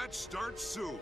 match starts soon.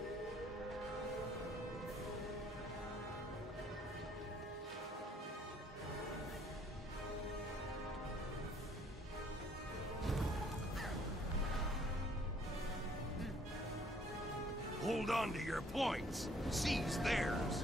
Hold on to your points. Seize theirs.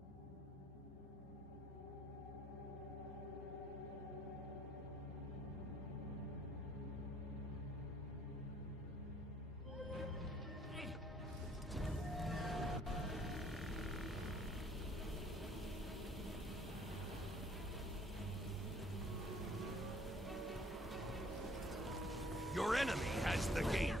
the gate.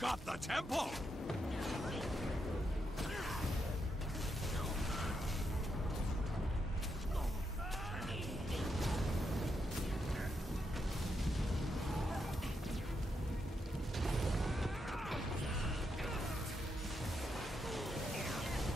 Got the temple!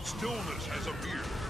Stillness has appeared.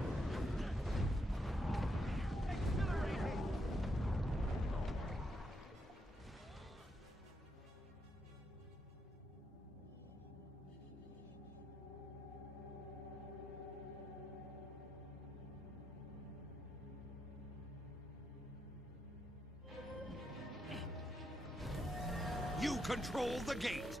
Control the gate.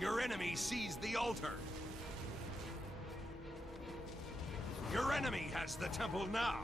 Your enemy seized the altar. Your enemy has the temple now.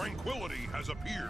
Tranquility has appeared.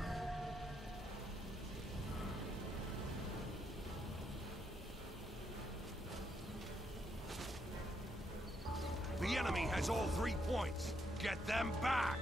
The enemy has all three points. Get them back!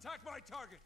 Attack my target.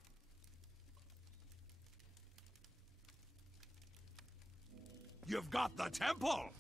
You've got the temple!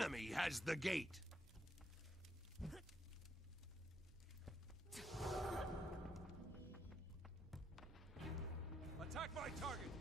Enemy has the gate. Attack my target.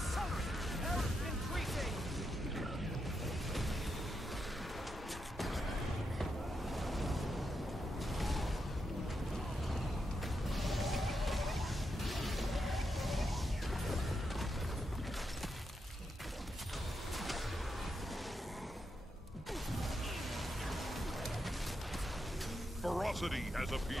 Ferocity has appeared.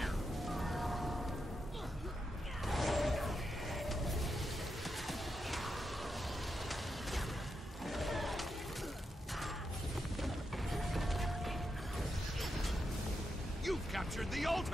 You've captured the altar!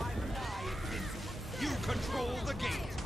I'm nigh. You control the gate!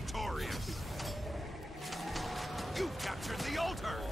Victorious! You captured the altar!